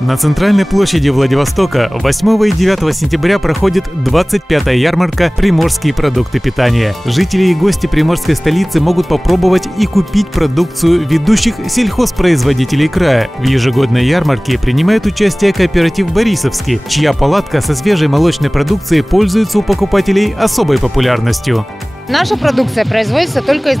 На центральной площади Владивостока 8 и 9 сентября проходит 25-я ярмарка «Приморские продукты питания». Жители и гости приморской столицы могут попробовать и купить продукцию ведущих сельхозпроизводителей края. В ежегодной ярмарке принимает участие кооператив «Борисовский», чья палатка со свежей молочной продукцией пользуется у покупателей особой популярностью. Наша продукция производится только из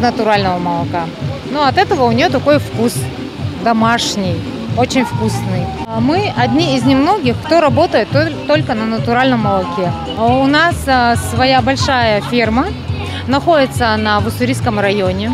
натурального молока. Но от этого у нее такой вкус домашний очень вкусный. А мы одни из немногих, кто работает только на натуральном молоке. У нас а, своя большая ферма, находится она в Уссурийском районе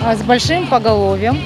а, с большим поголовьем.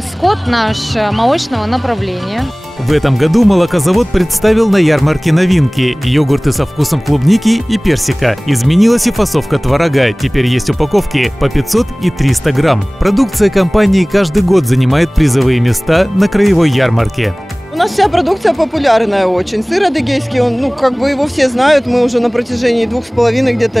Скот наш молочного направления. В этом году молокозавод представил на ярмарке новинки – йогурты со вкусом клубники и персика. Изменилась и фасовка творога, теперь есть упаковки по 500 и 300 грамм. Продукция компании каждый год занимает призовые места на краевой ярмарке. У нас вся продукция популярная очень. Сыр адыгейский, он, ну, как бы его все знают, мы уже на протяжении двух с половиной где-то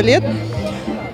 лет э,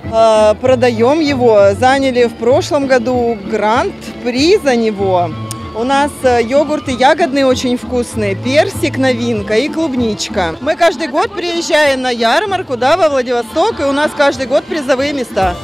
продаем его. Заняли в прошлом году грант-при за него. У нас э, йогурты ягодные очень вкусные, персик новинка и клубничка. Мы каждый год приезжаем на ярмарку да, во Владивосток, и у нас каждый год призовые места.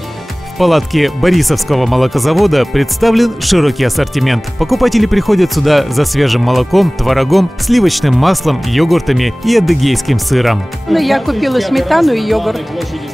В палатке Борисовского молокозавода представлен широкий ассортимент. Покупатели приходят сюда за свежим молоком, творогом, сливочным маслом, йогуртами и адыгейским сыром. Ну, я купила сметану и йогурт.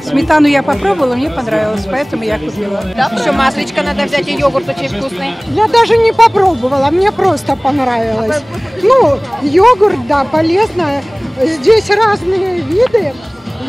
Сметану я попробовала, мне понравилось, поэтому я купила. Да, еще маслечко надо взять, и йогурт очень вкусный. Я даже не попробовала, мне просто понравилось. Ну, йогурт, да, полезно. Здесь разные виды.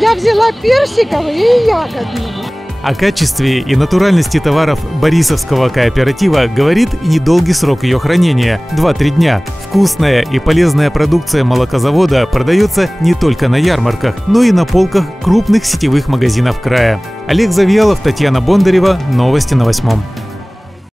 Я взяла персиковый и ягодный. О качестве и натуральности товаров Борисовского кооператива говорит недолгий срок ее хранения – 2-3 дня. Вкусная и полезная продукция молокозавода продается не только на ярмарках, но и на полках крупных сетевых магазинов края. Олег Завьялов, Татьяна Бондарева. Новости на восьмом.